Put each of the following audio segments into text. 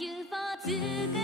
Thank you for 作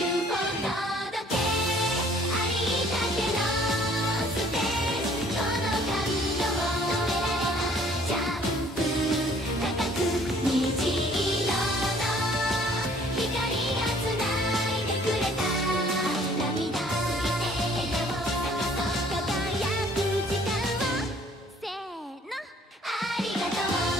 you